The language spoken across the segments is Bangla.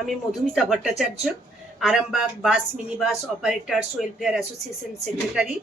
আমি Madhumita Bhattacharya, Arambagh bus, minibus operators welfare association secretary.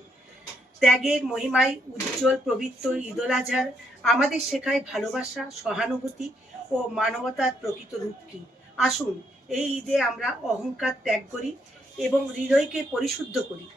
ত্যাগের মহিমায় উজ্জ্বল, পবিত্র ঈদুল আজহার, আমাদের শেখায় ভালোবাসা, সহানুভূতি ও মানবতার প্রকৃত রূপ কি? আসুন, এই ঈদে আমরা অহংকার ত্যাগ করি এবং হৃদয়কে পরিশুদ্ধ করি।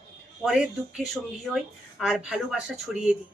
পরের দুঃখে সঙ্গী হই আর ভালোবাসা ছড়িয়ে দিই।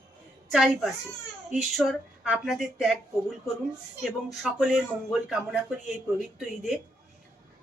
চারিপাশে ঈশ্বর আপনাদের ত্যাগ কবুল করুন এবং সকলের মঙ্গল কামনা করি এই পবিত্র ঈদে।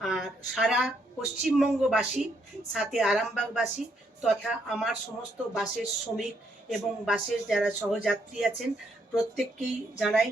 আর সারা পশ্চিমবঙ্গবাসী, সাথে আরামবাগবাসী তথা আমার সমস্ত বাসের শ্রমিক এবং বাসের যারা সহযাত্রী আছেন, প্রত্যেককেই জানাই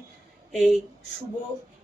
এই শুভ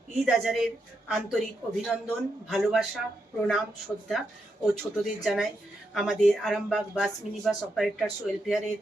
ঈদ আজারের আন্তরিক অভিনন্দন, ভালোবাসা, প্রণাম, শ্রদ্ধা ও ছোটদের জানাই আমাদের আরামবাগ বাস মিনিবাস অপারেটর্স ওয়েলফেয়ারের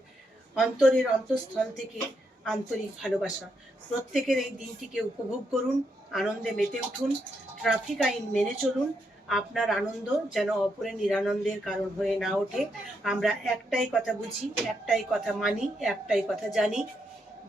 অন্তরের অন্তঃস্থল থেকে আন্তরিক ভালোবাসা। প্রত্যেকের এই দিনটিকে উপভোগ করুন, আনন্দে মেতে উঠুন, ট্রাফিক আইন মেনে চলুন, আপনার আনন্দ যেন অপরের নিরানন্দের কারণ হয়ে না ওঠে। আমরা একটাই কথা বুঝি, একটাই কথা মানি, একটাই কথা জানি,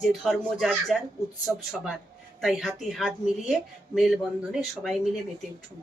যে ধর্ম যার যার, উৎসব সবার। তাই হাতে হাত মিলিয়ে মেলবন্ধনে সবাই মিলে মেতে উঠুন।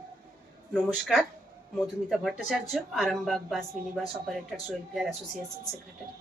নমস্কার, Madhumita Bhattacharya, Arambagh bus minibus operators welfare association secretary.